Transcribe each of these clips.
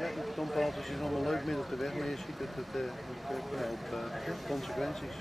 Ja, de is allemaal leuk midden op de weg, maar je ziet dat het een hoop eh, consequenties.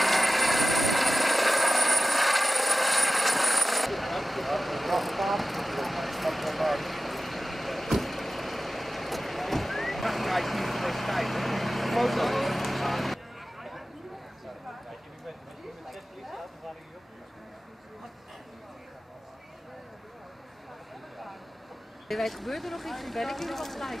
Wij gebeurt er nog iets, dan ben ik jullie wat gelijk.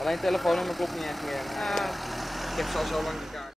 Alleen telefoonnummer klopt niet echt meer. Ik heb ze al zo lang in kaart.